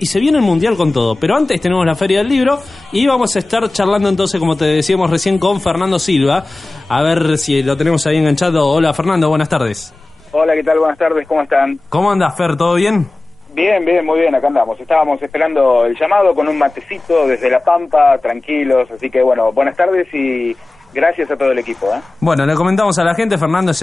Y se viene el Mundial con todo, pero antes tenemos la Feria del Libro y vamos a estar charlando entonces, como te decíamos recién, con Fernando Silva. A ver si lo tenemos ahí enganchado. Hola Fernando, buenas tardes. Hola, ¿qué tal? Buenas tardes, ¿cómo están? ¿Cómo andas, Fer? ¿Todo bien? Bien, bien, muy bien, acá andamos. Estábamos esperando el llamado con un matecito desde La Pampa, tranquilos, así que bueno, buenas tardes y Gracias a todo el equipo. ¿eh? Bueno, le comentamos a la gente, Fernando es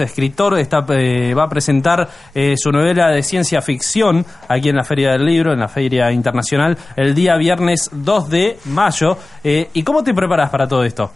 escritor, está, eh, va a presentar eh, su novela de ciencia ficción aquí en la Feria del Libro, en la Feria Internacional, el día viernes 2 de mayo. ¿Y cómo te preparas para todo esto?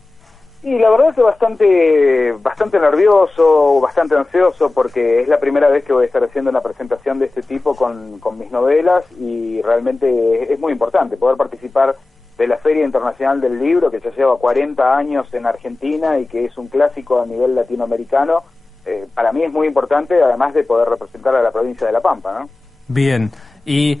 Y la verdad es bastante, bastante nervioso, bastante ansioso, porque es la primera vez que voy a estar haciendo una presentación de este tipo con, con mis novelas y realmente es muy importante poder participar de la Feria Internacional del Libro, que ya lleva 40 años en Argentina y que es un clásico a nivel latinoamericano, eh, para mí es muy importante, además de poder representar a la provincia de La Pampa. ¿no? Bien, y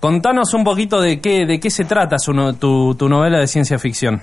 contanos un poquito de qué, de qué se trata su, tu, tu novela de ciencia ficción.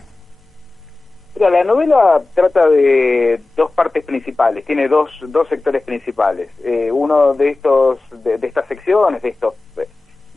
Mira, la novela trata de dos partes principales, tiene dos, dos sectores principales. Eh, uno de estos, de, de, estas secciones, de estos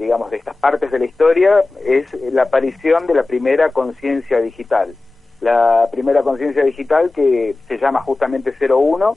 digamos, de estas partes de la historia es la aparición de la primera conciencia digital. La primera conciencia digital que se llama justamente 01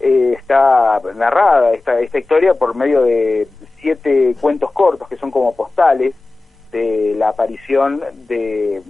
eh, está narrada esta, esta historia por medio de siete cuentos cortos que son como postales de la aparición de eh,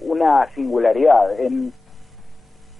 una singularidad. En,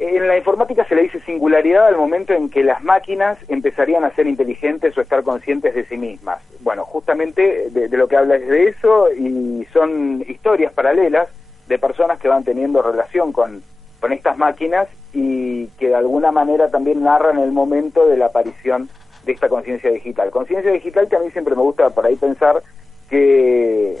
en la informática se le dice singularidad al momento en que las máquinas empezarían a ser inteligentes o estar conscientes de sí mismas. Bueno, justamente de, lo que habla es de eso y son historias paralelas de personas que van teniendo relación con, con estas máquinas y que de alguna manera también narran el momento de la aparición de esta conciencia digital. Conciencia digital que a mí siempre me gusta por ahí pensar que,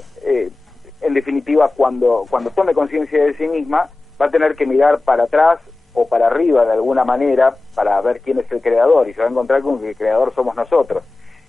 eh, en definitiva, cuando, cuando tome conciencia de sí misma, va a tener que mirar para atrás o para arriba de alguna manera para ver quién es el creador y se va a encontrar con que el creador somos nosotros.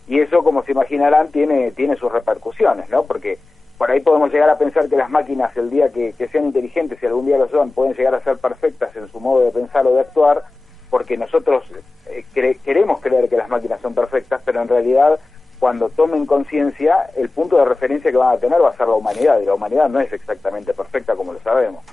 Y eso, como se imaginarán, tiene, tiene sus repercusiones, ¿no? Porque por ahí podemos llegar a pensar que las máquinas, el día que, sean inteligentes, si algún día lo son, pueden llegar a ser perfectas en su modo de pensar o de actuar, porque nosotros eh, queremos creer que las máquinas son perfectas, pero en realidad cuando tomen conciencia, el punto de referencia que van a tener va a ser la humanidad, y la humanidad no es exactamente perfecta como lo sabemos.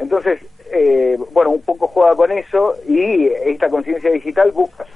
Entonces, eh, bueno, un poco juega con eso y esta conciencia digital busca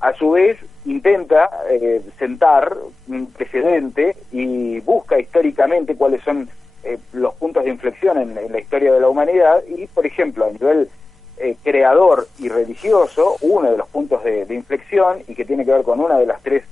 a su vez intenta eh, sentar un precedente y busca históricamente cuáles son eh, los puntos de inflexión en, la historia de la humanidad y, por ejemplo, a nivel creador y religioso, uno de los puntos de, inflexión y que tiene que ver con una de las tres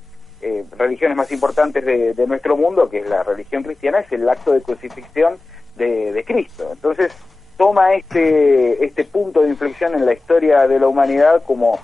religiones más importantes de, nuestro mundo, que es la religión cristiana, es el acto de crucifixión de, Cristo. Entonces toma este, este punto de inflexión en la historia de la humanidad como,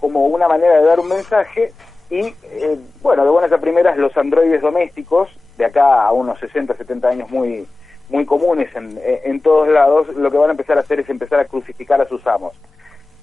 como una manera de dar un mensaje y, eh, bueno, de buenas a primeras los androides domésticos, de acá a unos 60, 70 años muy, muy comunes en, en todos lados, lo que van a empezar a hacer es empezar a crucificar a sus amos.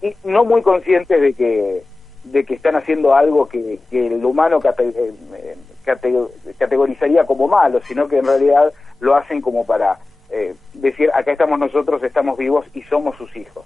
Y no muy conscientes de que de que están haciendo algo que, que el humano eh, categorizaría como malo, sino que en realidad lo hacen como para eh, decir, acá estamos nosotros, estamos vivos y somos sus hijos.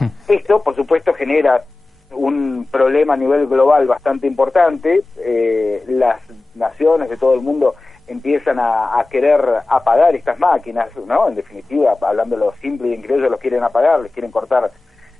Esto, por supuesto, genera un problema a nivel global bastante importante. Eh, las naciones de todo el mundo empiezan a, querer apagar estas máquinas, ¿no? En definitiva, hablando lo simple y en criollo, los quieren apagar, les quieren cortar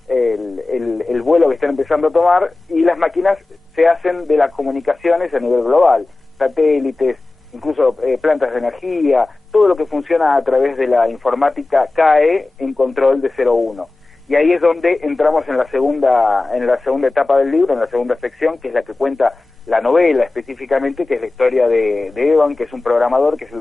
el, el, el, vuelo que están empezando a tomar y las máquinas se hacen de las comunicaciones a nivel global, satélites, incluso eh, plantas de energía, todo lo que funciona a través de la informática cae en control de 0,1. Y ahí es donde entramos en la segunda en la segunda etapa del libro, en la segunda sección, que es la que cuenta la novela específicamente, que es la historia de, Evan, que es un programador, que es el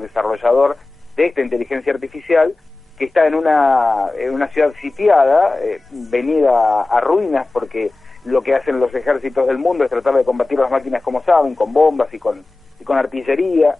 desarrollador de esta inteligencia artificial, que está en una, en una ciudad sitiada, eh, venida a ruinas, porque lo que hacen los ejércitos del mundo es tratar de combatir las máquinas como saben, con bombas y con con artillería.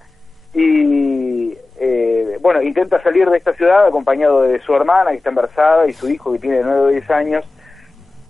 Y eh, bueno, intenta salir de esta ciudad acompañado de su hermana que está embarazada y su hijo que tiene 9 o 10 años.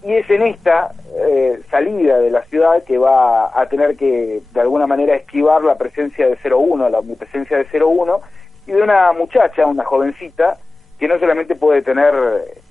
Y es en esta eh, salida de la ciudad que va a tener que de alguna manera esquivar la presencia de 01, la omnipresencia de 01 y de una muchacha, una jovencita que no solamente puede tener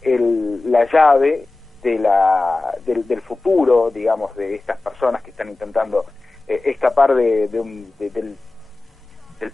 el, la llave de la, del, del futuro, digamos, de estas personas que están intentando eh, escapar de, un, del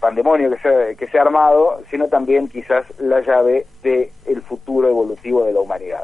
pandemonio que se, que se ha armado, sino también quizás la llave del el futuro evolutivo de la humanidad.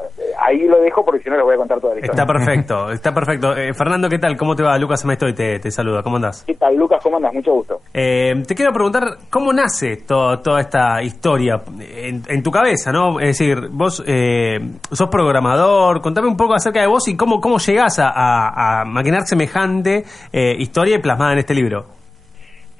Eh, ahí lo dejo porque si no les voy a contar toda la historia. Está perfecto, está perfecto. Eh, Fernando, ¿qué tal? ¿Cómo te va? Lucas Maestoy te, te saluda. ¿Cómo andás? ¿Qué tal, Lucas? ¿Cómo andas? Mucho gusto. Eh, te quiero preguntar, ¿cómo nace toda esta historia en, tu cabeza, no? Es decir, vos sos programador, contame un poco acerca de vos y cómo, cómo llegás a, a, a maquinar semejante historia y plasmada en este libro.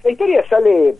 La historia sale,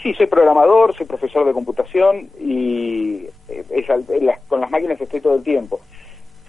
sí, soy programador, soy profesor de computación y eh, con las máquinas estoy todo el tiempo.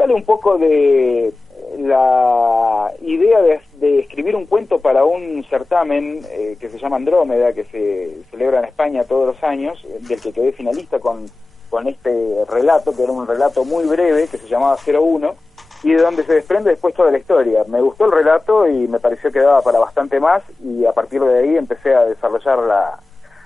Sale un poco de la idea de, escribir un cuento para un certamen eh, que se llama Andrómeda, que se celebra en España todos los años, del que quedé finalista con, con este relato, que era un relato muy breve, que se llamaba 01, y de donde se desprende después toda la historia. Me gustó el relato y me pareció que daba para bastante más y a partir de ahí empecé a desarrollar la,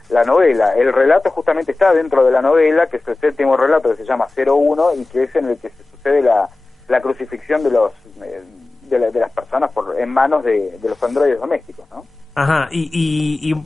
la novela. El relato justamente está dentro de la novela, que es el séptimo relato que se llama 01 y que es en el que se sucede la, la crucifixión de los eh, de, las personas por, en manos de, los androides domésticos, ¿no? Ajá, y, y, y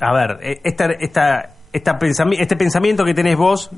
a ver, e, esta, esta, esta este pensamiento que tenés vos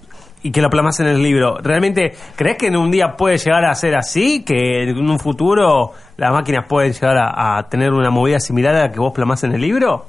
y que lo plasmas en el libro, ¿realmente crees que en un día puede llegar a ser así? ¿Que en un futuro las máquinas pueden llegar a, tener una movida similar a la que vos plasmas en el libro?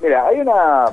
Mira, hay una,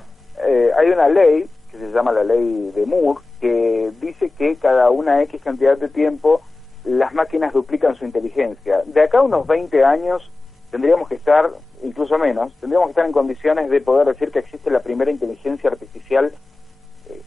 eh, hay una ley que se llama la ley de Moore que dice que cada una X cantidad de tiempo las máquinas duplican su inteligencia. De acá a unos 20 años tendríamos que estar, incluso menos, tendríamos que estar en condiciones de poder decir que existe la primera inteligencia artificial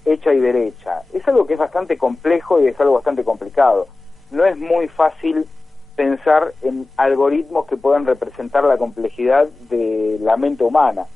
hecha y derecha. Es algo que es bastante complejo y es algo bastante complicado. No es muy fácil pensar en algoritmos que puedan representar la complejidad de la mente humana.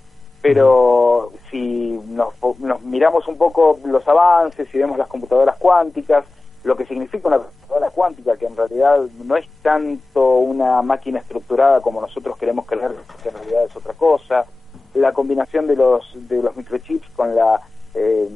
Pero si nos, miramos un poco los avances, si vemos las computadoras cuánticas, lo que significa una computadora cuántica, que en realidad no es tanto una máquina estructurada como nosotros queremos creer, que en realidad es otra cosa, la combinación de los, de los microchips con la eh,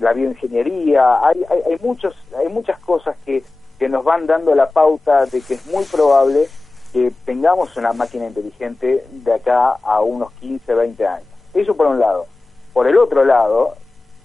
la bioingeniería, hay, hay, hay, muchos, hay muchas cosas que, que nos van dando la pauta de que es muy probable que tengamos una máquina inteligente de acá a unos 15, 20 años. Eso por un lado. Por el otro lado,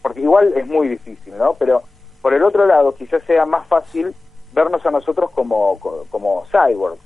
porque igual es muy difícil, ¿no? Pero por el otro lado quizás sea más fácil vernos a nosotros como, como cyborg.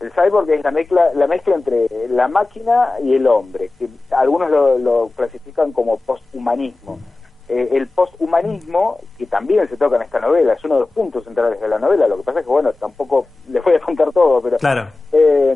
El cyborg es la mezcla, la mezcla entre la máquina y el hombre, que algunos lo, lo clasifican como posthumanismo. Eh, el posthumanismo, que también se toca en esta novela, es uno de los puntos centrales de la novela, lo que pasa es que, bueno, tampoco les voy a contar todo, pero claro. eh,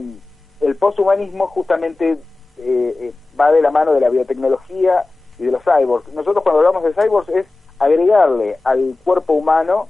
el posthumanismo justamente eh, va de la mano de la biotecnología y de los cyborgs. Nosotros cuando hablamos de cyborgs es agregarle al cuerpo humano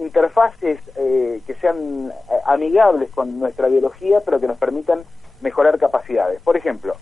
interfaces que sean amigables con nuestra biología, pero que nos permitan mejorar capacidades. Por ejemplo,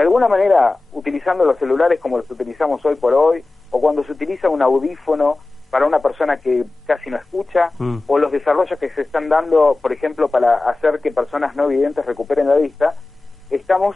de alguna manera utilizando los celulares como los utilizamos hoy por hoy, o cuando se utiliza un audífono para una persona que casi no escucha, mm. o los desarrollos que se están dando, por ejemplo, para hacer que personas no evidentes recuperen la vista, estamos,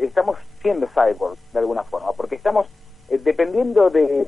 estamos siendo cyborg de alguna forma, porque estamos eh, dependiendo de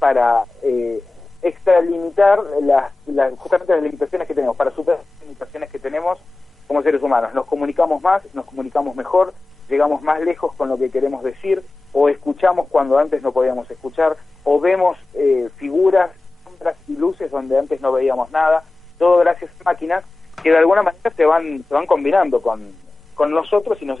para eh, extralimitar las, las, justamente las limitaciones que tenemos, para superar las limitaciones que tenemos como seres humanos. Nos comunicamos más, nos comunicamos mejor, llegamos más lejos con lo que queremos decir, o escuchamos cuando antes no podíamos escuchar, o vemos eh, figuras, sombras y luces donde antes no veíamos nada, todo gracias a máquinas que de alguna manera se van, se van combinando con, con nosotros y nos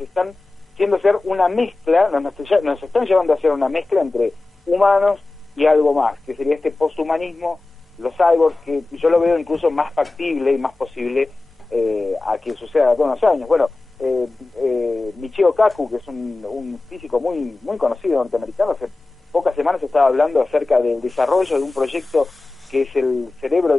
están haciendo ser una mezcla, nos, están llevando a hacer una mezcla entre humanos y algo más, que sería este posthumanismo, los cyborgs, que yo lo veo incluso más factible y más posible eh, a que suceda de unos años. Bueno, eh, eh, Michio Kaku, que es un, físico muy, muy conocido norteamericano, hace pocas semanas estaba hablando acerca del desarrollo de un proyecto que es el cerebro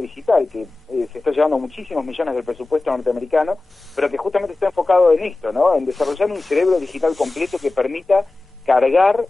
digital, que eh, se está llevando muchísimos millones del presupuesto norteamericano, pero que justamente está enfocado en esto, ¿no? En desarrollar un cerebro digital completo que permita cargar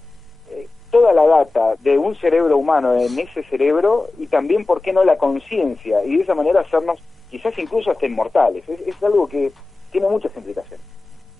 eh, toda la data de un cerebro humano en ese cerebro y también, ¿por qué no, la conciencia? Y de esa manera hacernos quizás incluso hasta inmortales. es algo que tiene muchas implicaciones.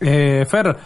Eh, Fer,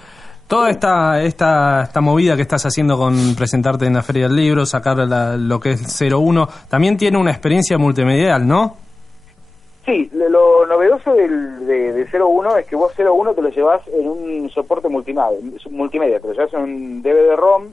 toda esta, esta, esta movida que estás haciendo con presentarte en la Feria del Libro, sacar lo que es 01, también tiene una experiencia multimedial, ¿no? Sí, lo, lo novedoso del, de, de 01 es que vos 01 te lo llevas en un soporte multimedia, multimedia, te lo llevas en un DVD-ROM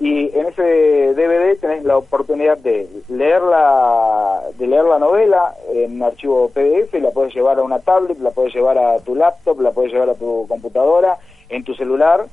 y en ese DVD tenés la oportunidad de leer la, de leer la novela en archivo PDF, la puedes llevar a una tablet, la puedes llevar a tu laptop, la puedes llevar a tu computadora, en tu celular,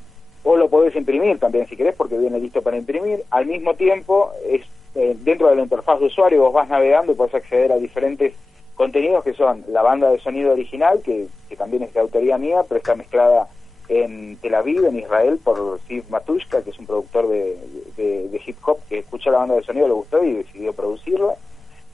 o lo podés imprimir también si querés porque viene listo para imprimir. Al mismo tiempo, es eh, dentro de la interfaz de usuario vos vas navegando y puedes acceder a diferentes contenidos que son la banda de sonido original, que, que también es de autoría mía, pero está mezclada en Tel Aviv, en Israel, por Steve Matushka, que es un productor de, hip hop que escucha la banda de sonido, le gustó y decidió producirla.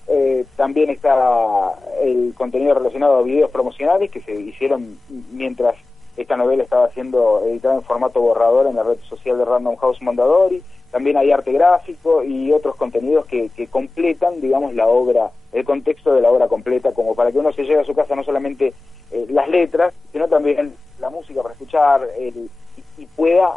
Eh, también está el contenido relacionado a videos promocionales que se hicieron mientras esta novela estaba siendo editada en formato borrador en la red social de Random House Mondadori. También hay arte gráfico y otros contenidos que completan, digamos, la obra, el contexto de la obra completa, como para que uno se lleve a su casa no solamente eh, las letras, sino también la música para escuchar y, y, pueda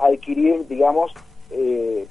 adquirir, digamos, eh,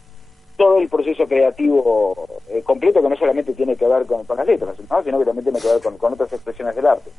todo el proceso creativo eh, completo que no solamente tiene que ver con, las letras, ¿no? sino que también tiene que ver con, con otras expresiones del arte.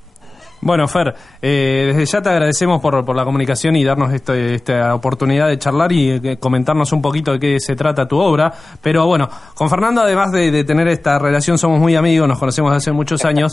Bueno, Fer, eh, desde ya te agradecemos por, por la comunicación y darnos este, esta oportunidad de charlar y eh, comentarnos un poquito de qué se trata tu obra. Pero bueno, con Fernando, además de, de tener esta relación, somos muy amigos, nos conocemos hace muchos años.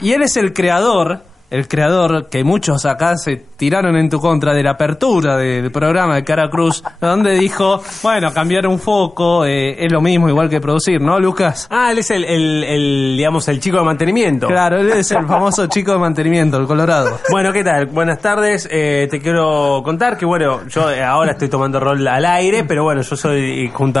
Y él es el creador el creador que muchos acá se tiraron en tu contra de la apertura de- del programa de Cara Cruz, donde dijo, bueno, cambiar un foco eh, es lo mismo, igual que producir, ¿no, Lucas? Ah, él es el, el, el, digamos, el chico de mantenimiento. Claro, él es el famoso chico de mantenimiento, el Colorado. Bueno, ¿qué tal? Buenas tardes. Eh, te quiero contar que, bueno, yo eh, ahora estoy tomando rol al aire, pero bueno, yo soy junto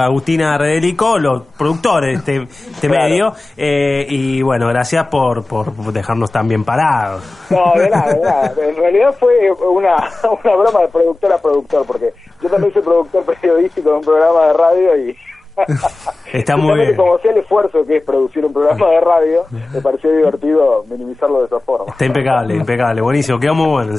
a Agustina Redelico, los productores de este, este Claro. medio. eh, y bueno, gracias por, por dejarnos tan bien parados. No, de nada, de nada. En realidad fue una, una broma de productor a productor, porque yo también soy productor periodístico de un programa de radio y... Está muy bien. Como sé el esfuerzo que es producir un programa de radio, me pareció divertido minimizarlo de esa forma. Está impecable, impecable, buenísimo, quedó muy bueno, en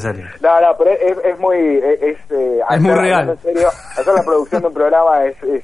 serio. No, no, pero es, es muy... Es, es, eh, muy real. En serio, hacer la producción de un programa es, es,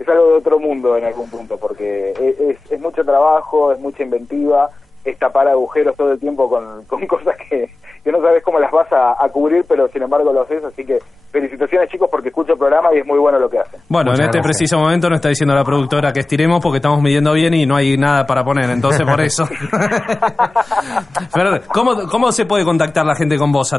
es algo de otro mundo en algún punto, porque es, es, es mucho trabajo, es mucha inventiva, es tapar agujeros todo el tiempo con, con cosas que, que no sabes cómo las vas a, a cubrir, pero sin embargo lo haces, así que felicitaciones chicos porque escucho el programa y es muy bueno lo que hacen. Bueno, Muchas en este gracias. preciso momento nos está diciendo la productora que estiremos porque estamos midiendo bien y no hay nada para poner, entonces por eso. Pero, ¿cómo, ¿cómo se puede contactar la gente con vos? ¿A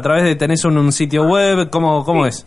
través de tenés un, un sitio web? ¿Cómo, cómo es?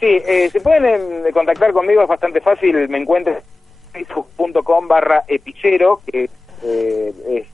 Sí, eh, se pueden eh, contactar conmigo, es bastante fácil, me encuentran en facebook.com barra epicero, que eh, es,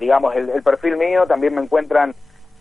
digamos, el, el perfil mío, también me encuentran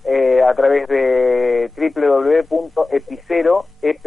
eh, a través de www.epicero, e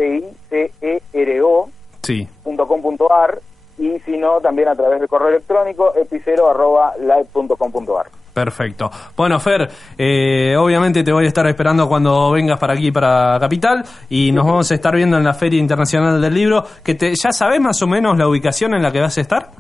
y si no, también a través del correo electrónico epicero arroba live.com.ar. Perfecto. Bueno, Fer, eh, obviamente te voy a estar esperando cuando vengas para aquí, para Capital, y nos vamos a estar viendo en la Feria Internacional del Libro, que te, ¿ya sabes más o menos la ubicación en la que vas a estar?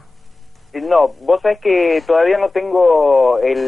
No, vos sabés que todavía no tengo el...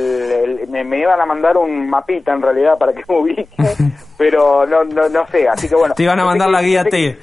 el- me, me iban a mandar un mapita en realidad para que me ubique, pero no, no, no sé, así que bueno. Te iban a mandar que- la guía que- T.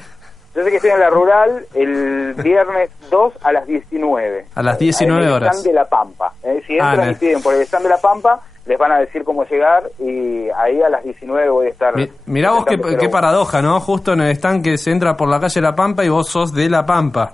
Yo sé que estoy en la rural el viernes 2 a las 19. A las 19 En el horas. stand de La Pampa. Eh, si Ah, entran en y piden por el stand de La Pampa, les van a decir cómo llegar y ahí a las 19 voy a estar... Mi- Mirá vos qué, qué paradoja, ¿no? Justo en el stand que se entra por la calle La Pampa y vos sos de La Pampa.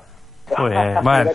Muy bien. Bueno.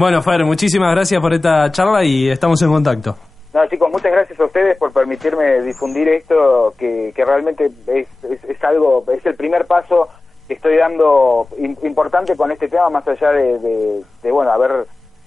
Bueno, Fer, muchísimas gracias por esta charla y estamos en contacto. No, chicos, muchas gracias a ustedes por permitirme difundir esto, que, que realmente es, es, es algo, es el primer paso que estoy dando im- importante con este tema, más allá de, de, de, bueno, haber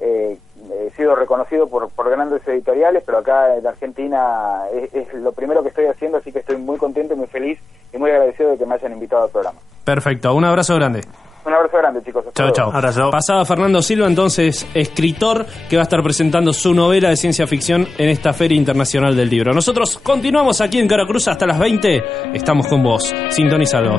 eh, eh, sido reconocido por, por grandes editoriales, pero acá en Argentina es, es lo primero que estoy haciendo, así que estoy muy contento muy feliz y muy agradecido de que me hayan invitado al programa. Perfecto, un abrazo grande. Un abrazo grande, chicos. Chao, chao. Abrazo. Pasaba Fernando Silva, entonces escritor, que va a estar presentando su novela de ciencia ficción en esta Feria Internacional del Libro. Nosotros continuamos aquí en Caracruz hasta las 20. Estamos con vos. Sintonizado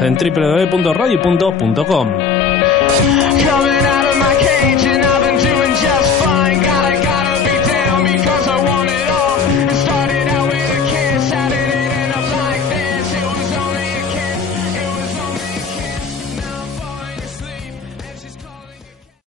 en www.radio.com.